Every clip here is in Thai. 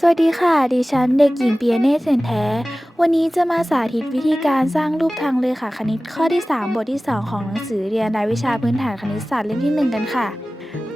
สวัสดีค่ะ ดิฉันเด็กหญิงเปียเนตรเสนแท้ วันนี้จะมาสาธิตวิธีการสร้างรูปทางเลขาคณิตข้อที่ 3 บทที่ 2 ของหนังสือเรียนรายวิชาพื้นฐานคณิตศาสตร์เล่มที่ 1 กันค่ะ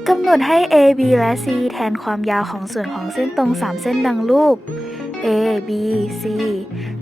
กำหนดให้ a b และ c แทนความยาวของส่วนของเส้นตรง 3 เส้นดังรูป a b c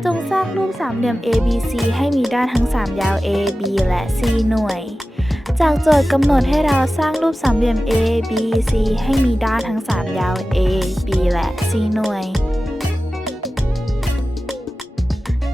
จงสร้างรูปสามเหลี่ยม a b c ให้มีด้านทั้ง 3 ยาว a b และ c หน่วย จากโจทย์กำหนดให้เราสร้างรูปสามเหลี่ยม A B C ให้มีด้านทั้ง 3 ยาว A B และ C หน่วย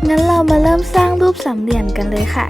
งั้นเรามาเริ่มสร้างรูปสามเหลี่ยมกันเลยค่ะ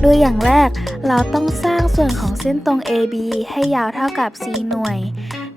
โดยอย่างแรกเราต้องสร้างส่วนของเส้นตรง AB ให้ยาวเท่ากับ C หน่วย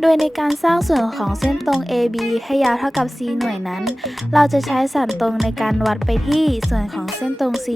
โดยในการสร้างส่วนของเส้นตรง AB ให้ยาวเท่ากับ C หน่วยนั้น เราจะใช้สันตรงในการวัดไปที่ส่วนของเส้นตรง C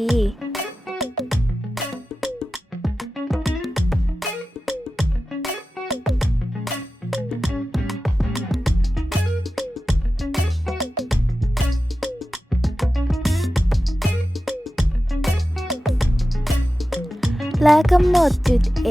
และกำหนดจุด A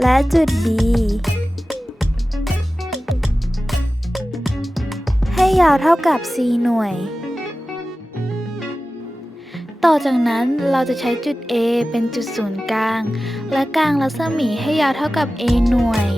และจุด B ให้ยาวเท่ากับ C หน่วย ต่อจากนั้นเราจะใช้จุด A เป็นจุดศูนย์กลาง และกลางรัศมีให้ยาวเท่ากับ A หน่วย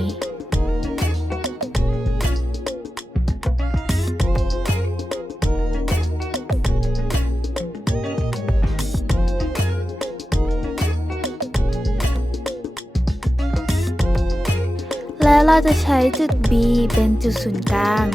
และเราจะใช้จุด B เป็นจุดศูนย์กลาง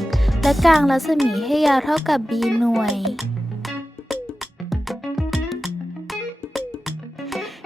และกลางรัศมีให้ยาวเท่ากับ B หน่วย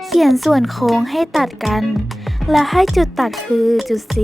เขียนส่วนโค้งให้ตัดกัน และให้จุดตัดคือจุด C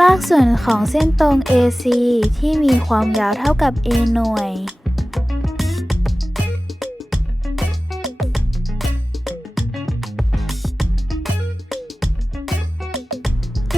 ลากส่วนของเส้นตรง AC ที่มีความยาวเท่ากับ A หน่วย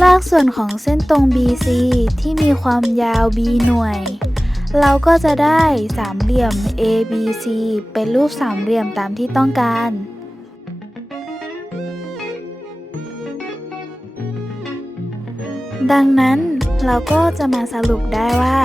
ลากส่วนของเส้นตรง BC ที่มีความยาว B หน่วย เราก็จะได้สามเหลี่ยม ABC เป็นรูปสามเหลี่ยมตามที่ต้องการ ดังนั้นเราก็จะมาสรุปได้ว่า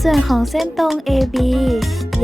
ส่วนของเส้นตรง AB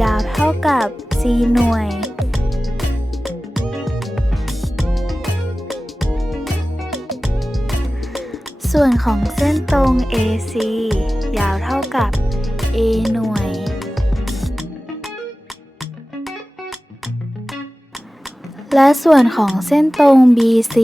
ยาวเท่ากับ C หน่วย ส่วนของเส้นตรง AC ยาวเท่ากับ A หน่วย และส่วนของเส้นตรง BC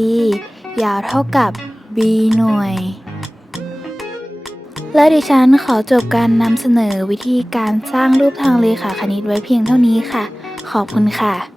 ยาวเท่ากับ B หน่วย และดิฉันขอจบการนำเสนอวิธีการสร้างรูปทางเลขาคณิตไว้เพียงเท่านี้ค่ะ ขอบคุณค่ะ